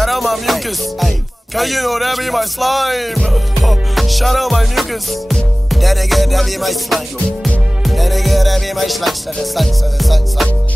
Shout out my mucus. Cause you know that be my slime. Shout out my mucus. That nigga, that be my slime. That nigga, that be my slime. Slime, slime, slime, slime, slime.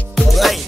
Hey.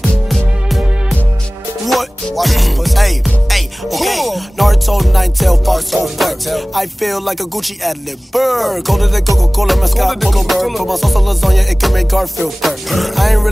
What? Watch this pussy. Hey, hey, okay. Naruto, nine tail, fox, Naruto, toe, nine tail. I feel like a Gucci ad lib. Burr. Colder than Coca Cola, mascot, Colder than polo bird. Coca-Cola. Put my sauce on lasagna, it can make Garfield purr. I ain't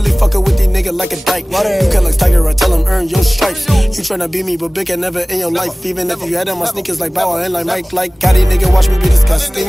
niggas like a dyke. You can like Tiger, I tell him earn your stripes. You tryna be me, but big and never in your life. Even if you had on my sneakers like Bow and like Mike, like Gotti, nigga, watch me be disgusting.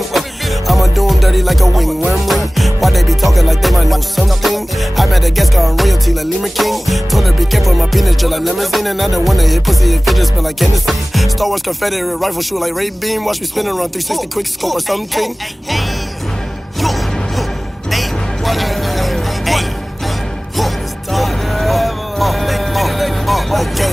I'ma do him dirty like a wing worm ring. Why they be talking like they might know something? I met a guest car on royalty like Lima King. Told her be careful, my penis just like limousine. And I don't wanna hit pussy if it just smell like Hennessy. Star Wars Confederate rifle shoot like Ray Beam. Watch me spin around 360 quick scope or something.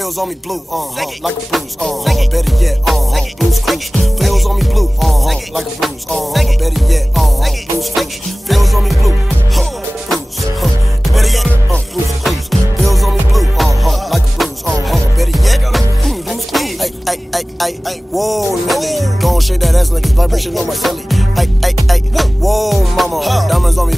Bills on me blue, uh huh, like a bruise, uh huh, better yet, uh huh, Blue's Clues. Bills on me blue, uh huh, like a bruise, uh huh, better yet, uh huh, Blue's Clues. Bills on me blue, huh, bruise, huh, better yet, uh, Blue's Clues. Bills on me blue, uh huh, like a bruise, uh huh, better yet, mm, Blue's Clues. Ay, ay, ay, ay, ay, whoa, Nelly, gon' shake that ass like it's vibration on my celly. Ay, ay, ay, whoa, mama, diamonds on me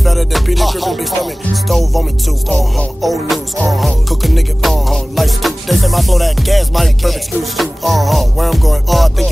fatter than Peter Griffin, big stomach. Stove on me too, uh huh, old news,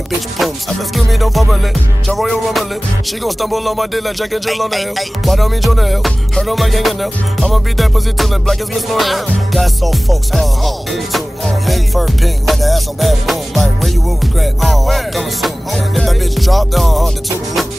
going, uh, bitch booms. I excuse me, don't fumble it, Ja Royal rumble it. She gon' stumble on my dick like Jack and Jill on the hill. Why don't me Jonah Hill? Hurt him like hanging nail. I'ma beat that pussy till it black as Miss L'Oreal. That's all folks, uh huh, me too, uh, big fur pink, like an ass on bad boom, like where you will regret, uh huh, coming soon. If that bitch dropped, uh huh, the two blue.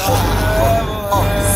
Uh,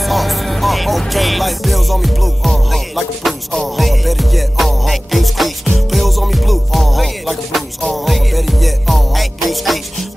uh, uh, okay, light bills on me blue. Uh, yet. Uh,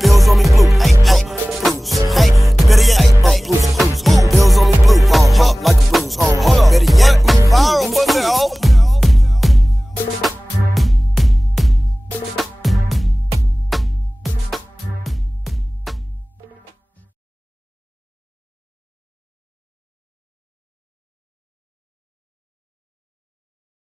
Bills on me blue.